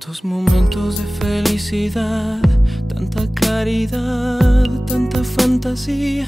Tantos momentos de felicidad, tanta caridad, tanta fantasía,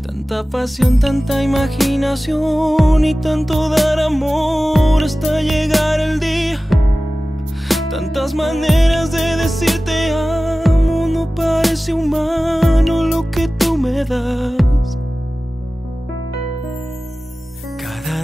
tanta pasión, tanta imaginación y tanto dar amor hasta llegar el día. Tantas maneras de decirte amo, no parece humano lo que tú me das.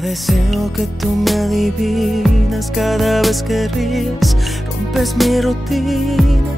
Deseo que tú me adivinas, cada vez que ríes, rompes mi rutina.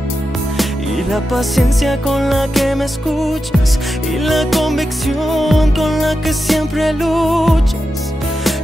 Y la paciencia con la que me escuchas, y la convicción con la que siempre luchas.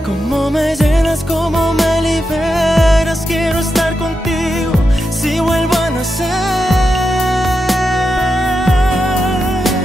Cómo me llenas, cómo me liberas, quiero estar contigo si vuelvo a nacer.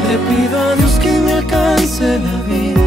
Le pido a Dios que me alcance la vida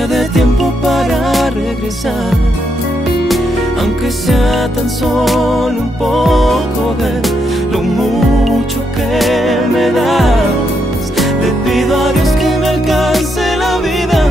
me dé tiempo para regresar. Aunque sea tan solo un poco de lo mucho que me das. Le pido a Dios que me alcance la vida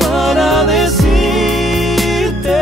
para decirte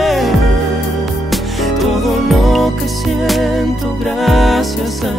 todo lo que siento gracias a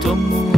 tu amor.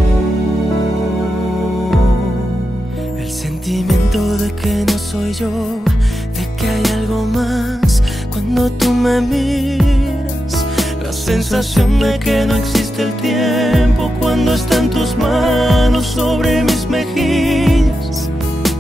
El sentimiento de que no soy yo, que hay algo más cuando tú me miras. La sensación de que no existe el tiempo cuando están tus manos sobre mis mejillas.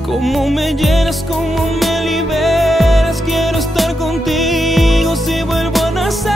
Cómo me llenas, cómo me liberas. Quiero estar contigo si vuelvo a nacer.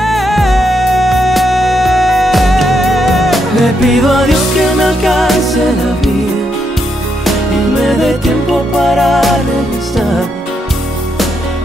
Le pido a Dios que me alcance la vida y me dé tiempo para regresar.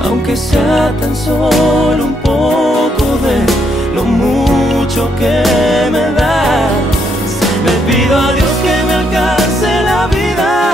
Aunque sea tan solo un poco de lo mucho que me das. Le pido a Dios que me alcance la vida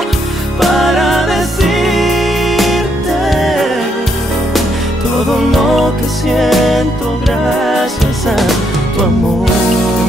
para decirte todo lo que siento gracias a tu amor.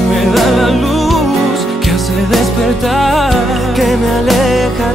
Me da la luz que hace despertar, que me aleja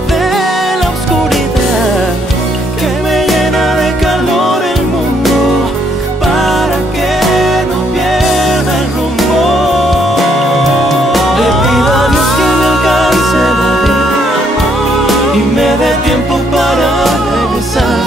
y me dé tiempo para regresar,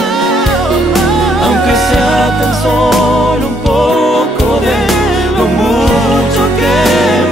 aunque sea tan solo un poco de lo mucho que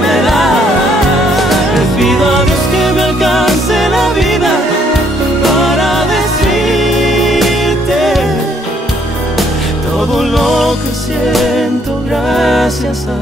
me das. Les pido a Dios que me alcance la vida para decirte todo lo que siento gracias a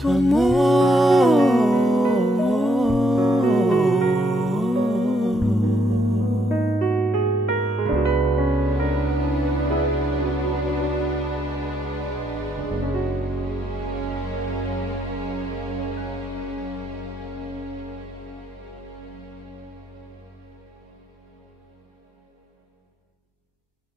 tu amor.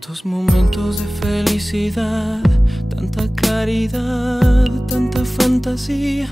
Tantos momentos de felicidad, tanta caridad, tanta fantasía,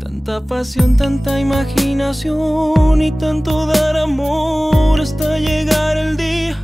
tanta pasión, tanta imaginación y tanto dar amor hasta llegar el día.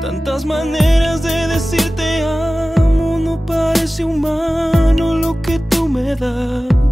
Tantas maneras de decirte amo, no parece humano lo que tú me das.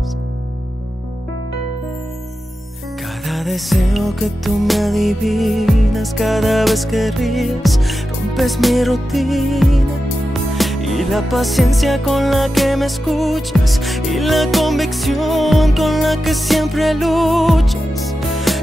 Deseo que tú me adivinas, cada vez que ríes, rompes mi rutina. Y la paciencia con la que me escuchas, y la convicción con la que siempre luchas.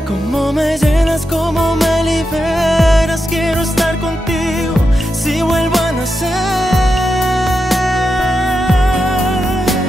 Cómo me llenas, cómo me liberas, quiero estar contigo si vuelvo a nacer.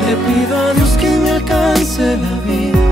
Le pido a Dios que me alcance la vida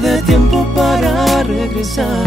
de tiempo para regresar,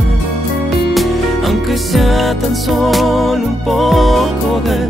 aunque sea tan solo un poco de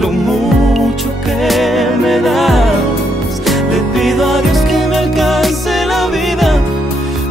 lo mucho que me das. Le pido a Dios que me alcance la vida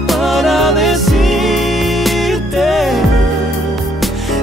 para decirte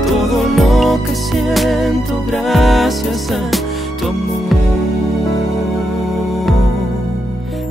todo lo que siento gracias a tu amor.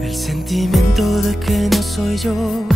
El sentimiento de que no soy yo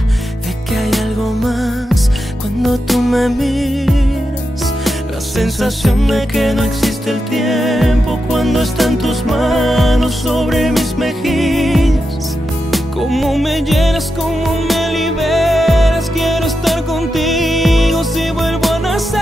algo más cuando tú me miras. La sensación de que no existe el tiempo cuando están tus manos sobre mis mejillas. Cómo me llenas, cómo me liberas, quiero estar contigo si vuelvo a nacer.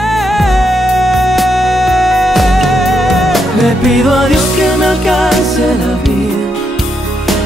Le pido a Dios que me alcance la vida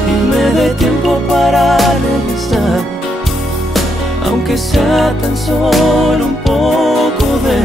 y me dé tiempo para regresar, aunque sea tan solo un poco de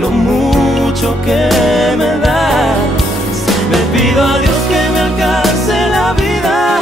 lo mucho que me das. Le pido a Dios que me alcance la vida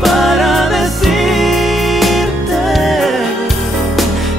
para decirte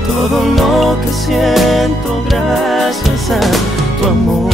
todo lo que siento gracias a tu amor.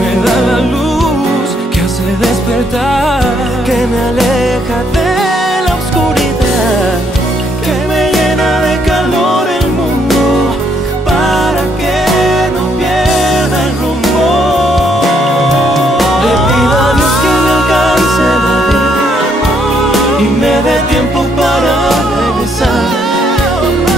Me da la luz que hace despertar, que me aleja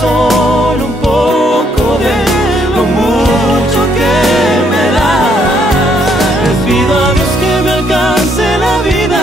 solo un poco de lo mucho que me das. Les pido a Dios que me alcance la vida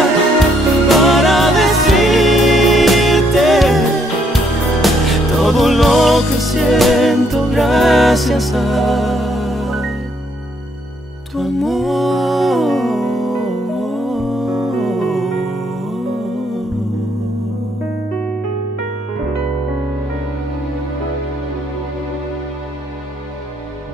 para decirte todo lo que siento gracias a tu amor.